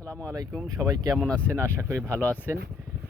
আসসালামু আলাইকুম। সবাই কেমন আছেন? আশা করি ভালো আছেন।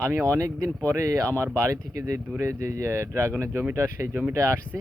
আমি অনেক দিন পরে আমার বাড়ি থেকে যে দূরে যে ড্রাগনের জমিটা, সেই জমিটায় আসছি।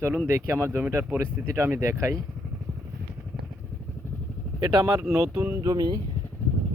চলুন দেখি আমার জমিটার পরিস্থিতিটা আমি দেখাই। এটা আমার নতুন জমি,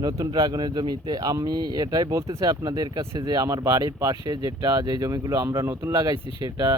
নতুন ড্রাগনের জমিতে। আমি এটাই বলতে চাই আপনাদের কাছে যে, আমার বাড়ির পাশে যেটা, যে জমিগুলো আমরা নতুন লাগাইছি, সেটা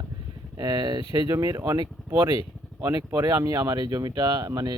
সেই জমির অনেক পরে অনেক পরে আমি আমার এই জমিটা মানে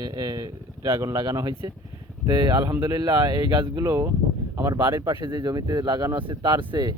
ড্রাগন লাগানো হয়েছে। তো আলহামদুলিল্লাহ এই গাছগুলো আমার বাড়ির পাশে যে জমিতে লাগানো আছে তার চেয়ে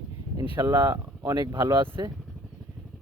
ইনশাল্লাহ অনেক ভালো আছে।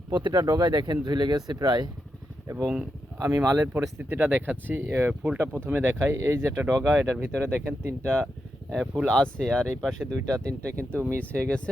প্রতিটা ডগায় দেখেন ঝুলে গেছে প্রায় এবং আমি মালের পরিস্থিতিটা দেখাচ্ছি ফুলটা প্রথমে দেখাই। এই যেটা ডগা, এটার ভিতরে দেখেন তিনটা ফুল আছে আর এই পাশে দুইটা, তিনটে কিন্তু মিস হয়ে গেছে।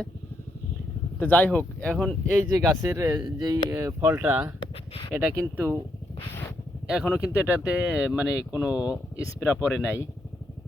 তো যাই হোক, এখন এই যে গাছের যেই ফলটা, এটা কিন্তু এখনও কিন্তু এটাতে মানে কোনো স্প্রা পড়ে নাই।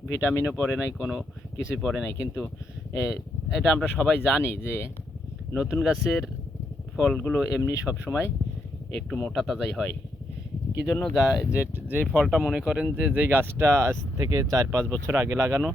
ভিটামিনও পড়ে নাই, কোনো কিছুই পড়ে নাই। কিন্তু এটা আমরা সবাই জানি যে নতুন গাছের ফলগুলো এমনি সব সময় একটু মোটা তাজাই হয়। কী জন্য? যা, যে যে ফলটা মনে করেন যে যেই গাছটা আজ থেকে চার পাঁচ বছর আগে লাগানো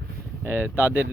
তাদের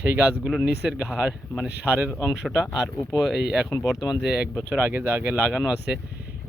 সেই গাছগুলোর নিচের ঘাড় মানে সারের অংশটা আর উপ এই এখন বর্তমান যে এক বছর আগে যা আগে লাগানো আছে,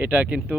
এটা কিন্তু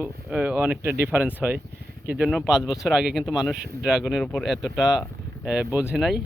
অনেকটা ডিফারেন্স হয়। কী জন্য? পাঁচ বছর আগে কিন্তু মানুষ ড্রাগনের উপর এতটা বোঝে নাই।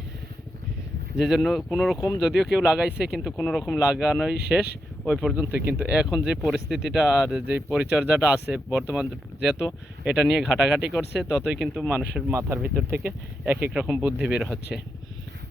যে জন্য কোনো রকম যদিও কেউ লাগাইছে, কিন্তু কোনো রকম লাগানোই শেষ ওই পর্যন্ত কিন্তু এখন যে পরিস্থিতিটা আর যে পরিচর্যাটা আছে, বর্তমান যত এটা নিয়ে ঘাটাঘাটি করছে, ততই কিন্তু মানুষের মাথার ভিতর থেকে এক এক রকম বুদ্ধি বের হচ্ছে।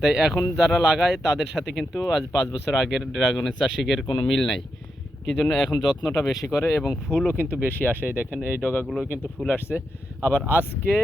তাই এখন যারা লাগায়, তাদের সাথে কিন্তু আজ পাঁচ বছর আগের ড্রাগনের চাষিকের কোনো মিল নাই। কী জন্য এখন যত্নটা বেশি করে এবং ফুলও কিন্তু বেশি আসে। দেখেন, এই ডগাগুলোও কিন্তু ফুল আসছে। আবার আজকে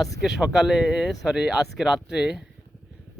আজকে সকালে সরি আজকে রাত্রে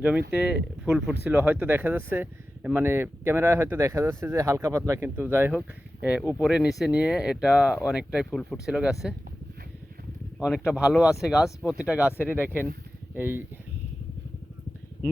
জমিতে ফুল ফুটছিল। হয়তো দেখা যাচ্ছে মানে ক্যামেরায় হয়তো দেখা যাচ্ছে যে হালকা পাতলা, কিন্তু যাই হোক উপরে নিচে নিয়ে এটা অনেকটাই ফুল ফুটছিল গাছে। অনেকটা ভালো আছে গাছ, প্রতিটা গাছেরই দেখেন এই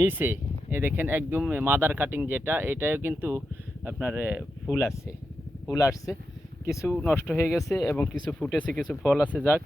নিচে এই দেখেন একদম মাদার কাটিং যেটা এটাও কিন্তু আপনার ফুল আছে, ফুল আসছে। কিছু নষ্ট হয়ে গেছে এবং কিছু ফুটেছে, কিছু ফল আছে, যাক।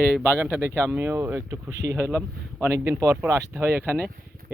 এই বাগানটা দেখে আমিও একটু খুশি হলাম। অনেক দিন পর পর আসতে হয় এখানে।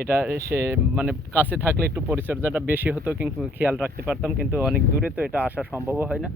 এটা সে মানে কাছে থাকলে একটু পরিচর্যাটা বেশি হতো, কিন্তু খেয়াল রাখতে পারতাম, কিন্তু অনেক দূরে তো এটা আসা সম্ভব হয় না।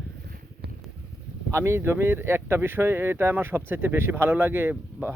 আমি জমির একটা বিষয়, এটা আমার সবচাইতে বেশি ভালো লাগে,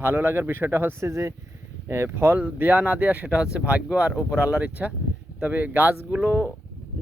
ভালো লাগার বিষয়টা হচ্ছে যে ফল দেয়া না দেয়া সেটা হচ্ছে ভাগ্য আর ওপর আল্লাহর ইচ্ছা। তবে গাছগুলো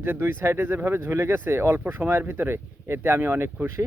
যে দুই সাইডে যেভাবে ঝুলে গেছে অল্প সময়ের ভিতরে, এতে আমি অনেক খুশি।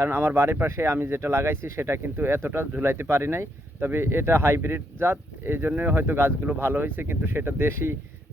কারণ আমার বাড়ির পাশে আমি যেটা লাগাইছি সেটা কিন্তু এতটা ঝুলাইতে পারি নাই। তবে এটা হাইব্রিড জাত, এই জন্যই হয়তো গাছগুলো ভালো হয়েছে, কিন্তু সেটা দেশি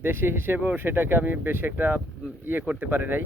দেশি হিসেবেও সেটাকে আমি বেশি একটা ইয়ে করতে পারি নাই।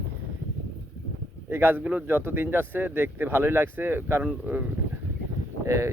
এই গাছগুলো যত দিন যাচ্ছে দেখতে ভালোই লাগছে, কারণ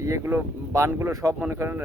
ইয়েগুলো, বানগুলো সব মনে করেন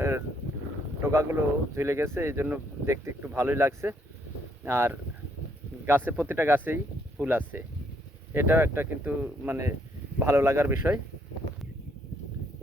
টোকাগুলো ঝুলে গেছে, এই জন্য দেখতে একটু ভালোই লাগছে। আর গাছে, প্রতিটা গাছেই ফুল আছে। এটাও একটা কিন্তু মানে ভালো লাগার বিষয়।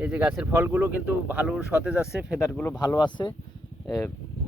এই যে গাছের ফলগুলো কিন্তু ভালো সতেজ আছে, ফেদারগুলো ভালো আছে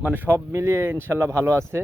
মানে সব মিলিয়ে ইনশাল্লাহ ভালো আছে।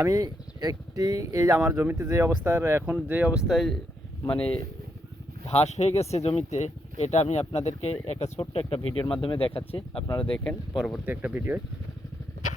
আমি একটি, এই আমার জমিতে যে অবস্থার, এখন যে অবস্থায় মানে ঘাস হয়ে গেছে জমিতে, এটা আমি আপনাদেরকে একটা ছোট্ট একটা ভিডিওর মাধ্যমে দেখাচ্ছি। আপনারা দেখেন পরবর্তী একটা ভিডিও।